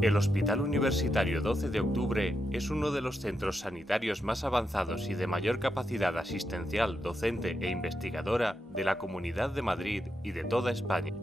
El Hospital Universitario 12 de Octubre es uno de los centros sanitarios más avanzados y de mayor capacidad asistencial, docente e investigadora de la Comunidad de Madrid y de toda España.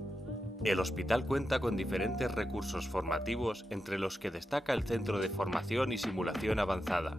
El hospital cuenta con diferentes recursos formativos entre los que destaca el Centro de Formación y Simulación Avanzada.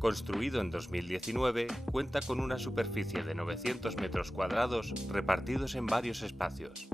Construido en 2019, cuenta con una superficie de 900 metros cuadrados repartidos en varios espacios.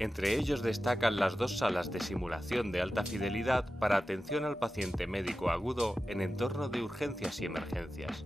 Entre ellos destacan las dos salas de simulación de alta fidelidad para atención al paciente médico agudo en entorno de urgencias y emergencias.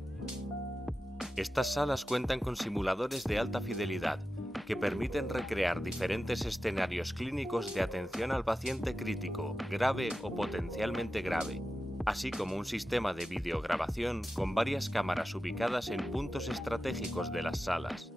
Estas salas cuentan con simuladores de alta fidelidad que permiten recrear diferentes escenarios clínicos de atención al paciente crítico, grave o potencialmente grave, así como un sistema de videograbación con varias cámaras ubicadas en puntos estratégicos de las salas.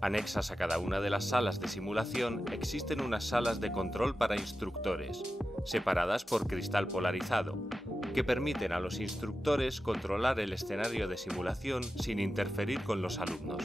Anexas a cada una de las salas de simulación existen unas salas de control para instructores, separadas por cristal polarizado, que permiten a los instructores controlar el escenario de simulación sin interferir con los alumnos.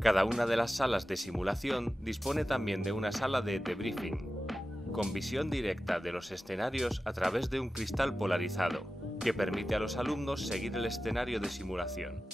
Cada una de las salas de simulación dispone también de una sala de debriefing, con visión directa de los escenarios a través de un cristal polarizado, que permite a los alumnos seguir el escenario de simulación.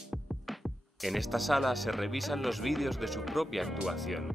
En esta sala se revisan los vídeos de su propia actuación,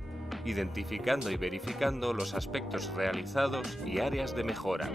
identificando y verificando los aspectos realizados y áreas de mejora.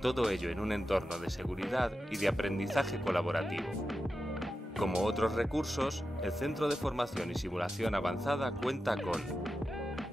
Todo ello en un entorno de seguridad y de aprendizaje colaborativo. Como otros recursos, el Centro de Formación y Simulación Avanzada cuenta con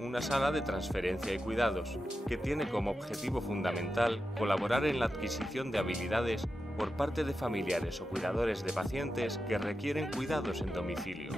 una sala de transferencia y cuidados, que tiene como objetivo fundamental colaborar en la adquisición de habilidades por parte de familiares o cuidadores de pacientes que requieren cuidados en domicilio.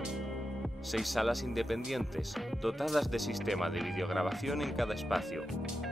Seis salas independientes, dotadas de sistema de videograbación en cada espacio,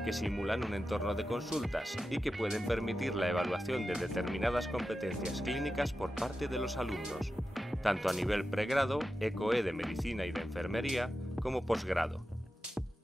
que simulan un entorno de consultas y que pueden permitir la evaluación de determinadas competencias clínicas por parte de los alumnos, tanto a nivel pregrado, ECOE de medicina y de enfermería, como posgrado.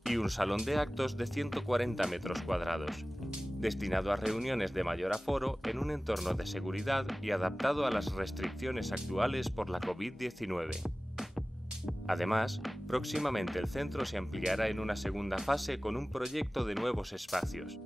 Y un salón de actos de 140 metros cuadrados, destinado a reuniones de mayor aforo en un entorno de seguridad y adaptado a las restricciones actuales por la COVID-19. Además, próximamente el centro se ampliará en una segunda fase con un proyecto de nuevos espacios,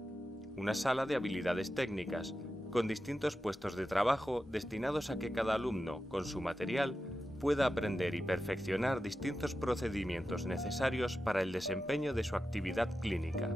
una sala de habilidades técnicas, con distintos puestos de trabajo destinados a que cada alumno, con su material, pueda aprender y perfeccionar distintos procedimientos necesarios para el desempeño de su actividad clínica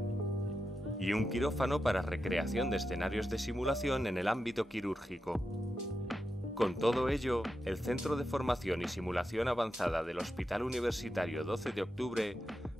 y un quirófano para recreación de escenarios de simulación en el ámbito quirúrgico. Con todo ello, el Centro de Formación y Simulación Avanzada del Hospital Universitario 12 de Octubre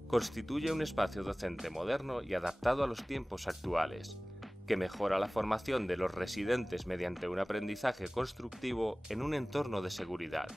constituye un espacio docente moderno y adaptado a los tiempos actuales, que mejora la formación de los residentes mediante un aprendizaje constructivo en un entorno de seguridad.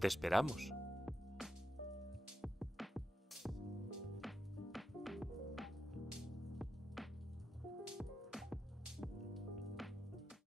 Te esperamos.